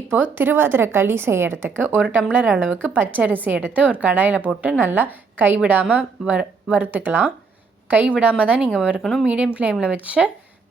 இப்போது திருவாதிரை களி செய்யறதுக்கு ஒரு டம்ளர் அளவுக்கு பச்சரிசி எடுத்து ஒரு கடாயில் போட்டு நல்லா கைவிடாமல் வறு வறுத்துக்கலாம். கைவிடாமல் தான் நீங்கள் வறுக்கணும். மீடியம் ஃப்ளேமில் வச்சு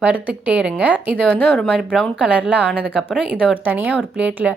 வறுத்துக்கிட்டே இருங்க. இது வந்து ஒரு மாதிரி ப்ரௌன் கலரில் ஆனதுக்கப்புறம் இதை ஒரு தனியாக ஒரு பிளேட்டில்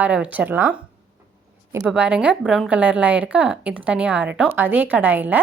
ஆற வச்சிடலாம் இப்போ பாருங்கள் ப்ரௌன் கலரில் இருக்கா? இது தனியாக ஆறட்டும். அதே கடாயில்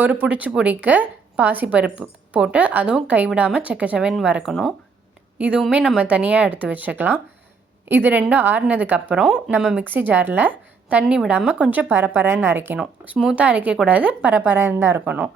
ஒரு பிடிச்சி பிடிக்கு பாசிப்பருப்பு போட்டு அதுவும் கைவிடாமல் செக்க செவன் வறுக்கணும். இதுவுமே நம்ம தனியாக எடுத்து வச்சுக்கலாம். இது ரெண்டும் ஆறுனதுக்கப்புறம் நம்ம மிக்ஸி ஜாரில் தண்ணி விடாமல் கொஞ்சம் பரப்பரன்னு அரைக்கணும். ஸ்மூத்தாக அரைக்கக்கூடாது பரபரன்னு தான் இருக்கணும்.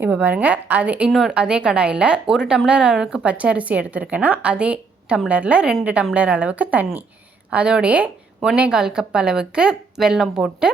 இப்போ பாருங்கள் அது இன்னொரு அதே கடாயில் ஒரு டம்ளர் அளவுக்கு பச்சை அரிசி எடுத்திருக்கேன்னா அதே டம்ளரில் ரெண்டு டம்ளர் அளவுக்கு தண்ணி. அதோடையே ஒன்றே கால் கப் அளவுக்கு வெல்லம் போட்டு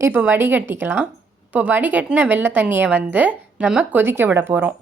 இப்போ வடிகட்டிக்கலாம். இப்போ வடிகட்டின வெள்ளை தண்ணியை வந்து நம்ம கொதிக்க விட போகிறோம்.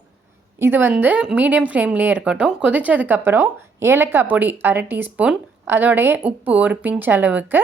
இது வந்து மீடியம் ஃப்ளேம்லேயே இருக்கட்டும். கொதித்ததுக்கப்புறம் ஏலக்காய் பொடி அரை டீஸ்பூன் அதோடைய உப்பு ஒரு பிஞ்ச் அளவுக்கு.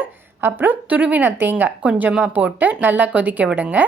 அப்புறம் துருவின தேங்காய் கொஞ்சமாக போட்டு நல்லா கொதிக்க விடுங்க.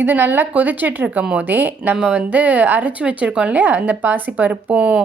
இது நல்லா கொதிச்சிட்டு இருக்கும் போதே நம்ம வந்து அரைச்சி வச்சுருக்கோம் இல்லையா? அந்த பாசி பருப்பும்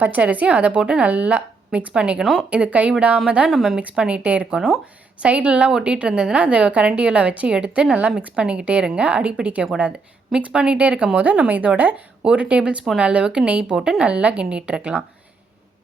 பச்சரிசியும் அதை போட்டு நல்லா மிக்ஸ் பண்ணிக்கணும். இது கைவிடாமல் தான் நம்ம மிக்ஸ் பண்ணிகிட்டே இருக்கணும். சைட்லலாம் ஒட்டிகிட்டு இருந்ததுன்னா அது கரண்டியில் வச்சு எடுத்து நல்லா மிக்ஸ் பண்ணிக்கிட்டே இருங்க. அடி பிடிக்கக்கூடாது மிக்ஸ் பண்ணிகிட்டே இருக்கும் போது நம்ம இதோட ஒரு டேபிள் ஸ்பூன் அளவுக்கு நெய் போட்டு நல்லா கிண்டிகிட்ருக்கலாம்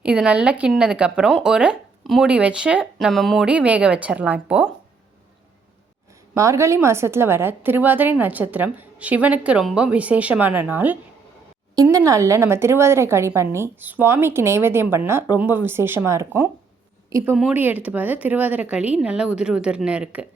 இது நல்லா கிண்ணதுக்கப்புறம் ஒரு மூடி வச்சு நம்ம மூடி வேக வச்சிடலாம் இப்போது மார்கழி மாதத்தில் வர திருவாதிரை நட்சத்திரம் சிவனுக்கு ரொம்ப விசேஷமான நாள். இந்த நாளில் நம்ம திருவாதிரை களி பண்ணி சுவாமிக்கு நைவேத்தியம் பண்ணால் ரொம்ப விசேஷமாக இருக்கும். இப்போ மூடி எடுத்து பார்த்தா திருவாதிரை களி நல்லா உதிர் உதிர்னு இருக்குது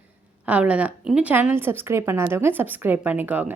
அவ்வளோதான் இன்னும் சேனல் சப்ஸ்கிரைப் பண்ணாதவங்க சப்ஸ்கிரைப் பண்ணிக்கோங்க.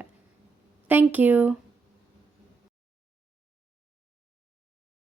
Thank you